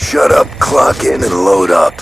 Shut up, clock in, and load up.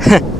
Heh.